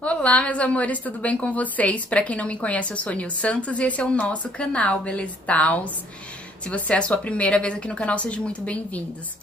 Olá, meus amores, tudo bem com vocês? Para quem não me conhece, eu sou Nil Santos e esse é o nosso canal Beleza Tals. Se você é a sua primeira vez aqui no canal, sejam muito bem-vindos.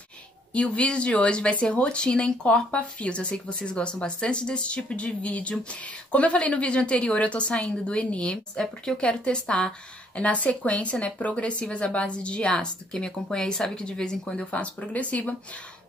E o vídeo de hoje vai ser rotina em corpa-fios. Eu sei que vocês gostam bastante desse tipo de vídeo. Como eu falei no vídeo anterior, eu tô saindo do Enê. É porque eu quero testar na sequência, né, progressivas à base de ácido. Quem me acompanha aí sabe que de vez em quando eu faço progressiva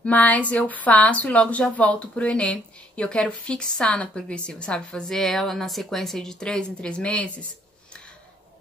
mas eu faço e logo já volto pro Enem. E eu quero fixar na progressiva, sabe? Fazer ela na sequência de três em três meses,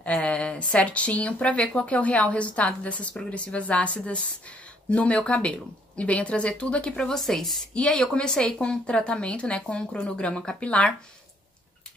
é, certinho, pra ver qual é o real resultado dessas progressivas ácidas no meu cabelo. E venho trazer tudo aqui pra vocês. E aí eu comecei com um tratamento, né, com um cronograma capilar,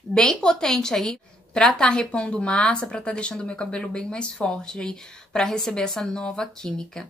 bem potente aí, pra tá repondo massa, pra tá deixando o meu cabelo bem mais forte aí, pra receber essa nova química.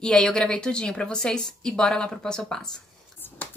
E aí eu gravei tudinho pra vocês e bora lá pro passo a passo.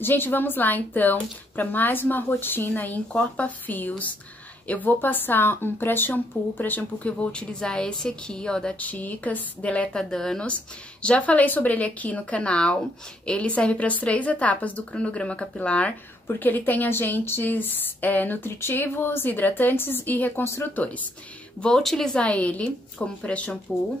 Gente, vamos lá então pra mais uma rotina aí em Corpa Fios. Eu vou passar um pré-shampoo, pré-shampoo que eu vou utilizar é esse aqui, ó, da Ticas, Deleta Danos. Já falei sobre ele aqui no canal. Ele serve para as três etapas do cronograma capilar, porque ele tem agentes é, nutritivos, hidratantes e reconstrutores. Vou utilizar ele como pré-shampoo.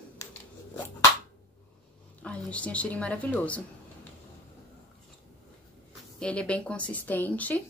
Ai, gente, tem um cheirinho maravilhoso. Ele é bem consistente.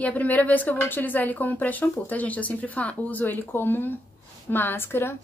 E é a primeira vez que eu vou utilizar ele como pré-shampoo, tá, gente? Eu sempre uso ele como máscara,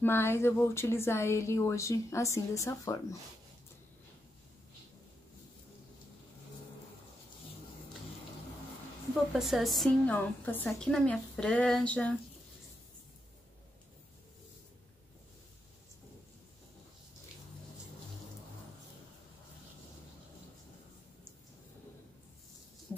mas eu vou utilizar ele hoje assim, dessa forma. Vou passar assim, ó, passar aqui na minha franja.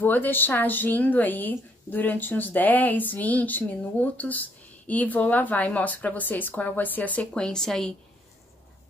Vou deixar agindo aí durante uns 10, 20 minutos e vou lavar e mostro pra vocês qual vai ser a sequência aí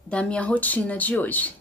da minha rotina de hoje.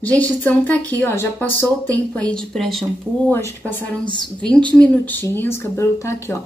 Gente, então tá aqui, ó, já passou o tempo aí de pré-shampoo, acho que passaram uns 20 minutinhos, o cabelo tá aqui, ó,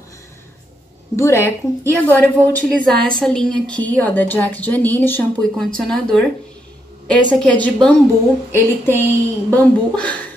dureco. E agora eu vou utilizar essa linha aqui, ó, da Jack Janine, shampoo e condicionador. Esse aqui é de bambu, ele tem bambu...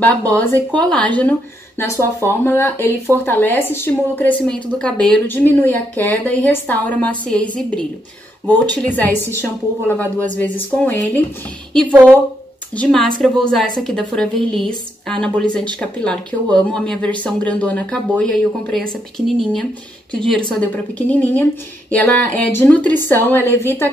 babosa e colágeno na sua fórmula. Ele fortalece e estimula o crescimento do cabelo, diminui a queda e restaura maciez e brilho. Vou utilizar esse shampoo, vou lavar duas vezes com ele e vou de máscara, vou usar essa aqui da Forever Liss, a anabolizante capilar, que eu amo. A minha versão grandona acabou e aí eu comprei essa pequenininha, que o dinheiro só deu pra pequenininha. E ela é de nutrição, ela evita a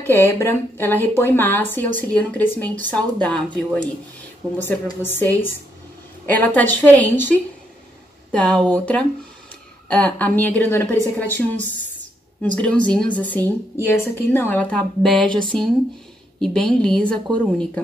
quebra, ela repõe massa e auxilia no crescimento saudável aí. Vou mostrar pra vocês ela tá diferente da outra. A, a minha grandona parecia que ela tinha uns, uns grãozinhos assim. E essa aqui não, ela tá bege assim e bem lisa, cor única.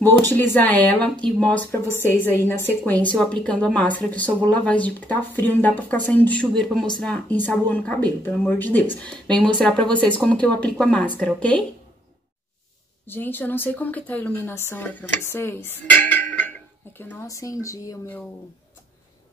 Vou utilizar ela e mostro pra vocês aí na sequência eu aplicando a máscara, que eu só vou lavar porque tá frio, não dá pra ficar saindo do chuveiro pra mostrar ensaboando o cabelo, pelo amor de Deus. Venho mostrar pra vocês como que eu aplico a máscara, ok? Gente, eu não sei como que tá a iluminação aí pra vocês, é que eu não acendi o meu,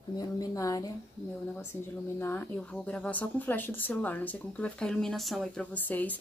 minha luminária, meu negocinho de iluminar. Eu vou gravar só com flash do celular, não sei como que vai ficar a iluminação aí pra vocês.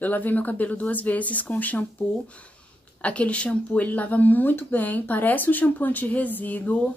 Eu lavei meu cabelo duas vezes com shampoo. Aquele shampoo, ele lava muito bem, parece um shampoo anti-resíduo.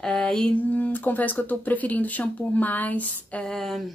É, e hum, confesso que eu tô preferindo shampoo mais... É,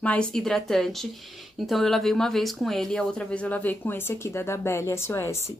mais hidratante. Então, eu lavei uma vez com ele e a outra vez eu lavei com esse aqui, da Dabelle SOS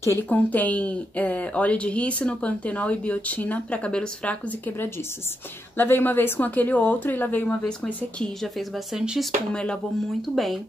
que ele contém é, óleo de rícino, pantenol e biotina para cabelos fracos e quebradiços. Lavei uma vez com aquele outro e lavei uma vez com esse aqui, já fez bastante espuma e lavou muito bem.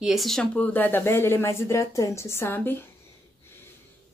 E esse shampoo da, da Belle, ele é mais hidratante, sabe?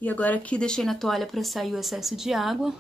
E agora aqui deixei na toalha para sair o excesso de água.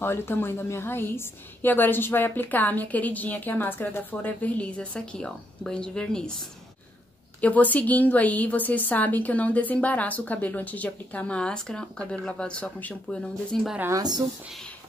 Olha o tamanho da minha raiz. E agora a gente vai aplicar a minha queridinha, que é a máscara da Forever Liss, essa aqui, ó, banho de verniz. Eu vou seguindo aí, vocês sabem que eu não desembaraço o cabelo antes de aplicar a máscara. O cabelo lavado só com shampoo eu não desembaraço.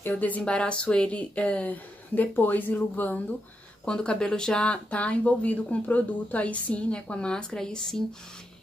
Eu desembaraço ele é, depois, iluvando. Quando o cabelo já tá envolvido com o produto, aí sim, né, com a máscara, aí sim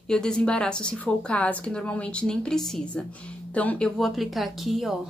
eu desembaraço, se for o caso, que normalmente nem precisa. Então, eu vou aplicar aqui, ó,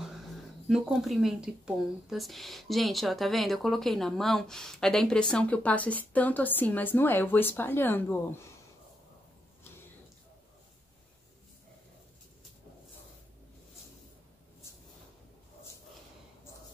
no comprimento e pontas. Gente, ó, tá vendo? Eu coloquei na mão, aí dá a impressão que eu passo esse tanto assim, mas não é, eu vou espalhando, ó.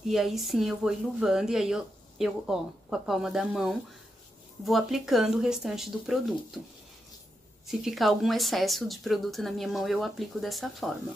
E aí sim eu vou iluvando e aí eu, eu, ó, com a palma da mão, vou aplicando o restante do produto. Se ficar algum excesso de produto na minha mão, eu aplico dessa forma.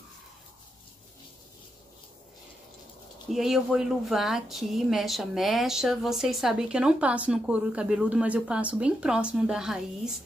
E aí eu vou iluvar aqui, mecha mecha. Vocês sabem que eu não passo no couro cabeludo, mas eu passo bem próximo da raiz.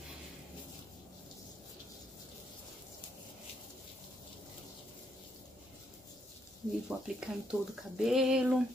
E vou aplicar em todo o cabelo,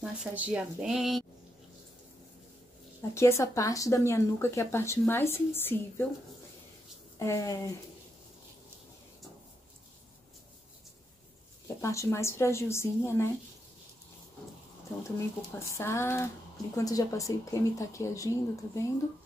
massagear bem. Aqui essa parte da minha nuca, que é a parte mais sensível. É... Que é a parte mais fragilzinha, né? Então, também vou passar. Por enquanto, já passei o creme, tá aqui agindo, tá vendo?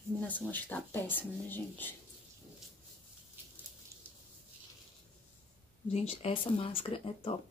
A iluminação acho que tá péssima, né, gente? Gente, essa máscara é top.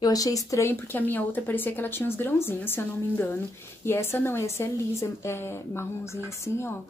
Eu achei estranho porque a minha outra parecia que ela tinha uns grãozinhos, se eu não me engano. E essa não, essa é lisa, é marronzinha assim, ó.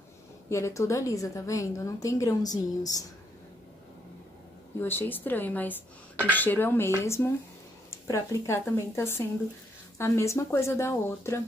E ela é toda lisa, tá vendo? Não tem grãozinhos. Eu achei estranho, mas o cheiro é o mesmo. Pra aplicar também tá sendo a mesma coisa da outra.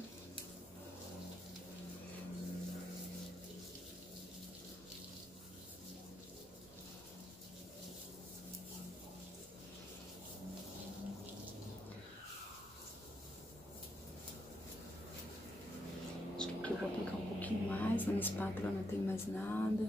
Acho que aqui eu vou aplicar um pouquinho mais. Na minha espátula não tem mais nada.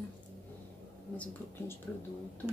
Mais um pouquinho de produto.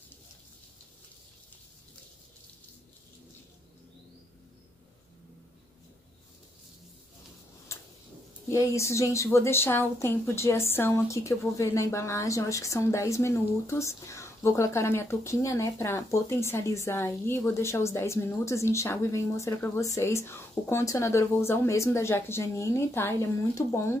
É isso, gente. Vou deixar o tempo de ação aqui que eu vou ver na embalagem. Eu acho que são 10 minutos. Vou colocar na minha touquinha, né, pra potencializar aí. Vou deixar os 10 minutos, enxago e venho mostrar pra vocês. O condicionador eu vou usar o mesmo da Jaque Janine, tá? Ele é muito bom.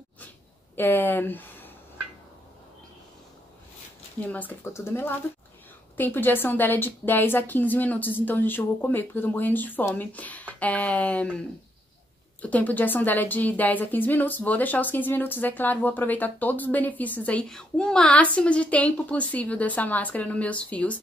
É... Minha máscara ficou toda melada. O tempo de ação dela é de 10 a 15 minutos, então, gente, eu vou comer, porque eu tô morrendo de fome. É... O tempo de ação dela é de 10 a 15 minutos. Vou deixar os 15 minutos, é claro. Vou aproveitar todos os benefícios aí, o máximo de tempo possível dessa máscara nos meus fios.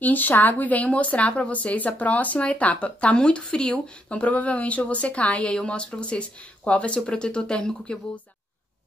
Enxago e venho mostrar pra vocês a próxima etapa. Tá muito frio, então provavelmente eu vou secar e aí eu mostro pra vocês qual vai ser o protetor térmico que eu vou usar.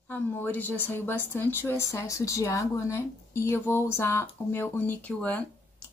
Amores, já saiu bastante o excesso de água, né? E eu vou usar o meu Unique One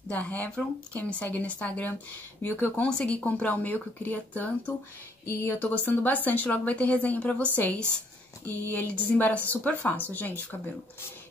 da Revlon. Quem me segue no Instagram viu que eu consegui comprar o meu que eu queria tanto e eu tô gostando bastante. Logo vai ter resenha pra vocês. E ele desembaraça super fácil, gente, o cabelo.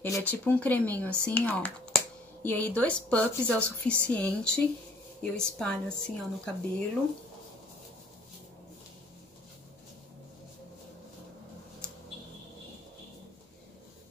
Ele é tipo um creminho assim, ó. E aí dois puffs é o suficiente. Eu espalho assim, ó, no cabelo.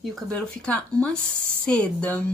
E o cabelo fica uma seda.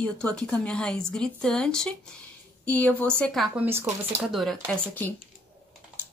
E eu tô aqui com a minha raiz gritante. E eu vou secar com a minha escova secadora, essa aqui.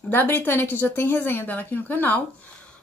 Da Britânia, que já tem resenha dela aqui no canal.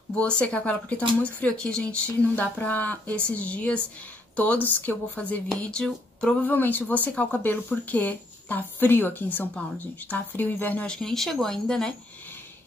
Vou secar com ela porque tá muito frio aqui, gente. Não dá pra esses dias todos que eu vou fazer vídeo. Provavelmente eu vou secar o cabelo porque tá frio aqui em São Paulo, gente. Tá frio, o inverno eu acho que nem chegou ainda, né?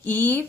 E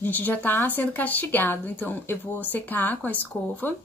a gente já tá sendo castigado. Então eu vou secar com a escova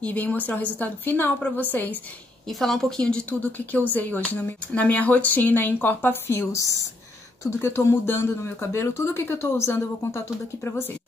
e venho mostrar o resultado final pra vocês e falar um pouquinho de tudo que, que eu usei hoje na minha rotina em Corpa Fios. Tudo que eu tô mudando no meu cabelo, tudo que, que eu tô usando, eu vou contar tudo aqui pra vocês.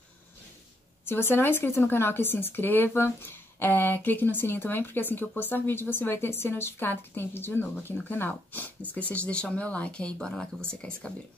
Se você não é inscrito no canal, que se inscreva. É, clique no sininho também, porque assim que eu postar vídeo, você vai ter, ser notificado que tem vídeo novo aqui no canal. Não esqueça de deixar o meu like aí, bora lá que eu vou secar esse cabelo.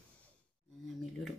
Ah, melhorou.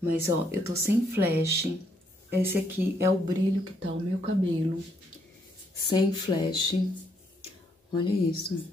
Mas, ó, eu tô sem flash. Esse aqui é o brilho que tá o meu cabelo. Sem flash. Olha isso.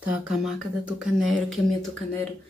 Tá com a marca da Tocanero, que a minha Tocanero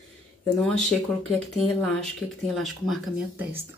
eu não achei, coloquei aqui tem elástico, aqui tem elástico marca a minha testa.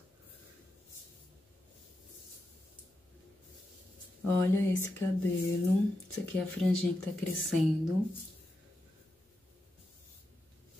Olha esse cabelo, isso aqui é a franjinha que tá crescendo.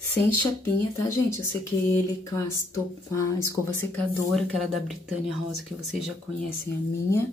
Sem chapinha, tá, gente? Eu sequei ele com, as, com a escova secadora, aquela da Britânia Rosa, que vocês já conhecem a minha.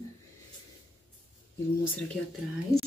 Eu vou mostrar aqui atrás.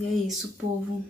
E é isso, povo.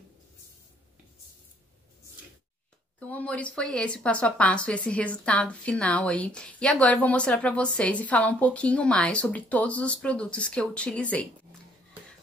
Então, amores, foi esse passo a passo, esse resultado final aí. E agora eu vou mostrar pra vocês e falar um pouquinho mais sobre todos os produtos que eu utilizei.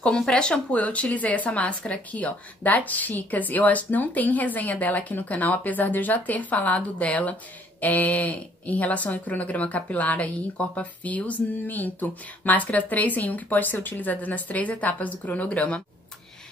Como pré-shampoo, eu utilizei essa máscara aqui, ó, da Ticas. Eu acho não tem resenha dela aqui no canal, apesar de eu já ter falado dela. É, em relação ao cronograma capilar aí, encorpa fios, minto. Máscara 3 em 1 que pode ser utilizada nas três etapas do cronograma.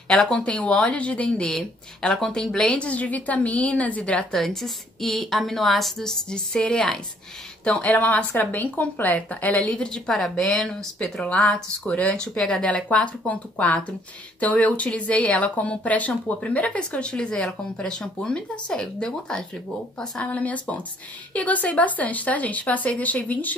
Ela contém o óleo de dendê, ela contém blends de vitaminas hidratantes e aminoácidos de cereais. Então, ela é uma máscara bem completa. Ela é livre de parabenos, petrolatos, corante. O pH dela é 4.4. Então, eu utilizei ela como pré-shampoo. A primeira vez que eu utilizei ela como pré-shampoo, não me deu sei, deu vontade. Falei, vou passar ela nas minhas pontas. E gostei bastante, tá, gente? Passei, deixei 20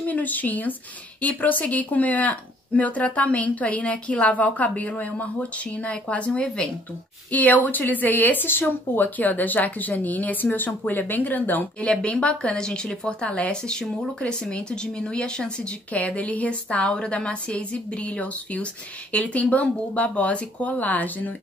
minutinhos e prossegui com minha meu tratamento aí, né, que lavar o cabelo é uma rotina, é quase um evento. E eu utilizei esse shampoo aqui, ó, da Jaque Janine. Esse meu shampoo, ele é bem grandão. Ele é bem bacana, gente. Ele fortalece, estimula o crescimento, diminui a chance de queda, ele restaura, dá maciez e brilho aos fios. Ele tem bambu, babosa e colágeno.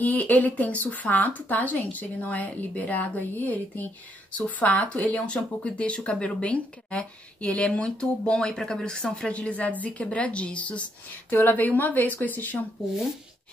E ele tem sulfato, tá, gente? Ele não é liberado aí, ele tem sulfato. Ele é um shampoo que deixa o cabelo bem né? E ele é muito bom aí para cabelos que são fragilizados e quebradiços. Então, eu lavei uma vez com esse shampoo.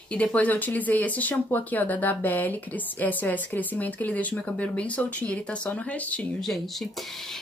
E depois eu utilizei esse shampoo aqui, ó, da Dabelle, SOS Crescimento, que ele deixa o meu cabelo bem soltinho. Ele tá só no restinho, gente.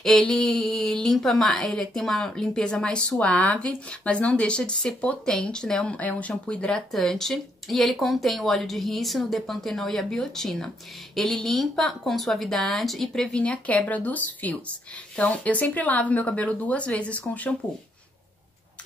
Ele limpa, ele tem uma limpeza mais suave, mas não deixa de ser potente, né? É um shampoo hidratante. E ele contém o óleo de rícino, depantenol e a biotina. Ele limpa com suavidade e previne a quebra dos fios. Então, eu sempre lavo meu cabelo duas vezes com shampoo.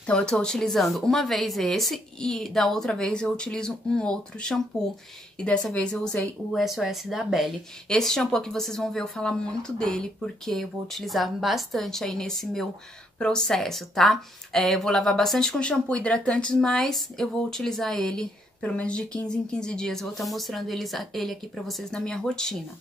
Então, eu tô utilizando uma vez esse e da outra vez eu utilizo um outro shampoo. E dessa vez eu usei o SOS da Belle. Esse shampoo aqui vocês vão ver eu falar muito dele, porque eu vou utilizar bastante aí nesse meu processo, tá? É, eu vou lavar bastante com shampoo hidratantes, mas eu vou utilizar ele pelo menos de 15 em 15 dias. Vou estar tá mostrando ele, ele aqui pra vocês na minha rotina.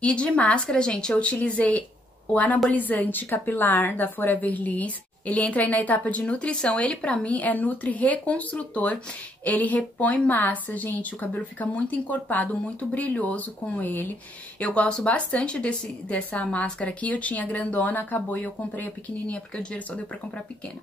E de máscara, gente, eu utilizei o anabolizante capilar da Forever Liss. Ele entra aí na etapa de nutrição. Ele, pra mim, é Nutri Reconstrutor. Ele repõe massa, gente. O cabelo fica muito encorpado, muito brilhoso com ele. Eu gosto bastante desse, dessa máscara aqui. Eu tinha grandona, acabou e eu comprei a pequenininha, porque o dinheiro só deu pra comprar pequena.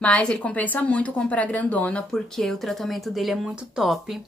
Mas ele compensa muito comprar grandona, porque o tratamento dele é muito top.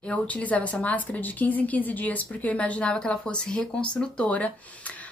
Eu utilizava essa máscara de 15 em 15 dias, porque eu imaginava que ela fosse reconstrutora.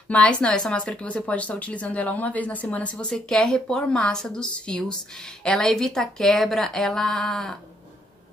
Mas não, essa máscara que você pode estar utilizando ela uma vez na semana se você quer repor massa dos fios. Ela evita a quebra, ela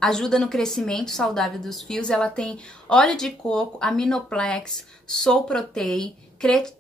ajuda no crescimento saudável dos fios. Ela tem óleo de coco, aminoplex, soul protein,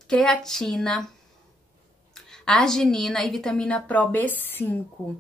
creatina, arginina e vitamina Pro B5.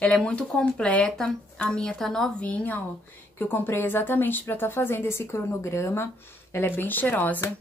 Ela é muito completa, a minha tá novinha, ó, que eu comprei exatamente pra estar tá fazendo esse cronograma. Ela é bem cheirosa.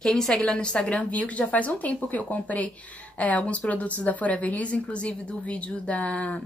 Quem me segue lá no Instagram viu que já faz um tempo que eu comprei é, alguns produtos da Forever Liss, inclusive do vídeo da,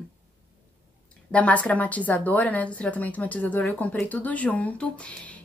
da máscara matizadora, né, do tratamento matizador, eu comprei tudo junto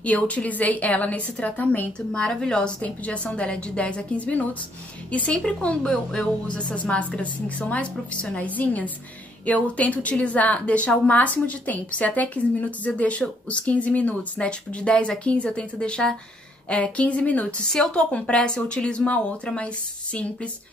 e eu utilizei ela nesse tratamento maravilhoso. O tempo de ação dela é de 10 a 15 minutos. E sempre quando eu, eu uso essas máscaras assim, que são mais profissionaisinhas, eu tento utilizar, deixar o máximo de tempo. Se é até 15 minutos, eu deixo os 15 minutos, né? Tipo, de 10 a 15, eu tento deixar é, 15 minutos. Se eu tô com pressa, eu utilizo uma outra mais simples,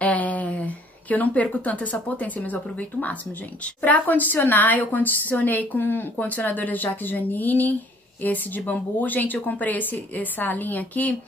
é, que eu não perco tanto essa potência, mas eu aproveito o máximo, gente. Pra condicionar, eu condicionei com condicionadores Jacques Janine, esse de bambu. Gente, eu comprei esse, essa linha aqui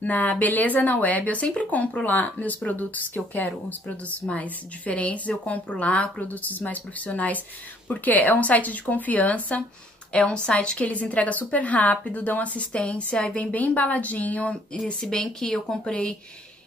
na Beleza na Web. Eu sempre compro lá meus produtos que eu quero, os produtos mais diferentes. Eu compro lá, produtos mais profissionais, porque é um site de confiança. É um site que eles entregam super rápido, dão assistência e vem bem embaladinho. Se bem que eu comprei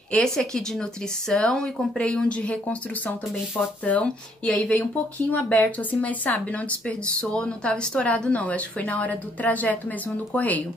esse aqui de nutrição e comprei um de reconstrução também, potão. E aí veio um pouquinho aberto assim, mas sabe, não desperdiçou, não tava estourado não. Eu acho que foi na hora do trajeto mesmo no correio.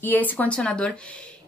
E esse condicionador,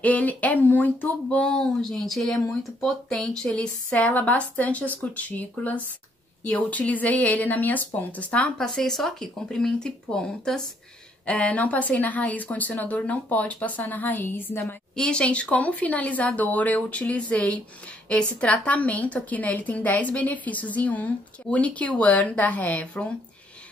ele é muito bom, gente. Ele é muito potente, ele sela bastante as cutículas. E eu utilizei ele nas minhas pontas, tá? Passei só aqui, comprimento e pontas. É, não passei na raiz, condicionador não pode passar na raiz, ainda mais. E, gente, como finalizador, eu utilizei esse tratamento aqui, né? Ele tem 10 benefícios em um. Unique One da Revlon.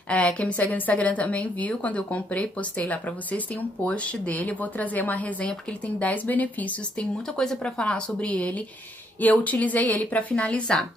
É, quem me segue no Instagram também viu, quando eu comprei, postei lá pra vocês, tem um post dele, eu vou trazer uma resenha porque ele tem 10 benefícios, tem muita coisa pra falar sobre ele, e eu utilizei ele pra finalizar.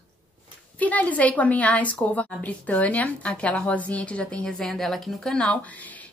Finalizei com a minha escova a Britânia, aquela rosinha que já tem resenha dela aqui no canal,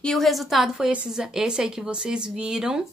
e o resultado foi esse, esse aí que vocês viram.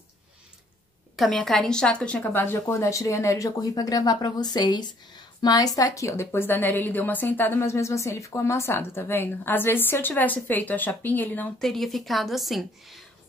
Com a minha cara inchada, que eu tinha acabado de acordar, tirei a Nery e já corri pra gravar pra vocês. Mas tá aqui, ó, depois da Nery ele deu uma sentada, mas mesmo assim ele ficou amassado, tá vendo? Às vezes se eu tivesse feito a chapinha, ele não teria ficado assim.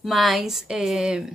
Mas, é...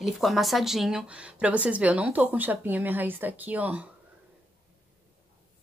Ele ficou amassadinho. Pra vocês verem, eu não tô com chapinha, minha raiz tá aqui, ó.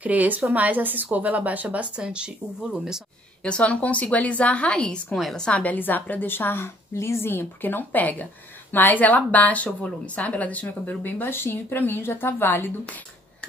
Crespa, mas essa escova, ela baixa bastante o volume. Eu só... Eu só não consigo alisar a raiz com ela, sabe? Alisar pra deixar lisinha, porque não pega. Mas ela baixa o volume, sabe? Ela deixa meu cabelo bem baixinho e pra mim já tá válido.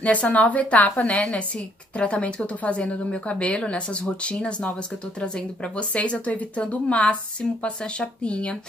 Nessa nova etapa, né, nesse tratamento que eu tô fazendo do meu cabelo, nessas rotinas novas que eu tô trazendo pra vocês, eu tô evitando o máximo passar chapinha.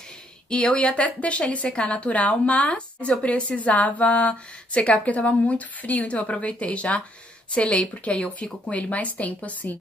E eu ia até deixar ele secar natural, mas eu precisava secar porque tava muito frio, então eu aproveitei já selei, porque aí eu fico com ele mais tempo assim.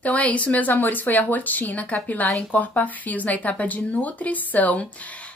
Então é isso, meus amores, foi a rotina capilar em corpa-fios na etapa de nutrição.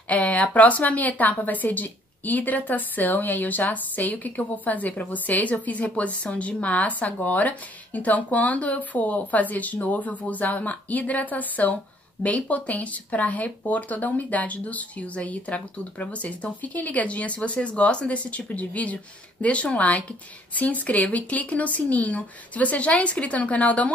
É, a próxima minha etapa vai ser de hidratação, e aí eu já sei o que, que eu vou fazer para vocês. Eu fiz reposição de massa agora, então quando eu for fazer de novo, eu vou usar uma hidratação bem potente para repor toda a umidade dos fios aí, trago tudo para vocês. Então fiquem ligadinhos, se vocês gostam desse tipo de vídeo, deixa um like, se inscreva e clique no sininho. Se você já é inscrito no canal, dá uma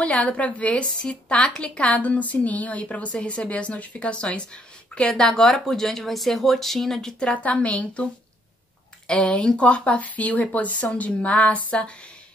olhada para ver se tá clicado no sininho aí para você receber as notificações, porque da agora por diante vai ser rotina de tratamento é, encorpa fio, reposição de massa,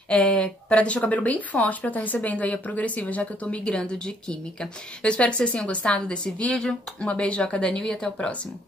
é, para deixar o cabelo bem forte para estar tá recebendo aí a progressiva, já que eu tô migrando de química. Eu espero que vocês tenham gostado desse vídeo. Uma beijoca da Nil e até o próximo.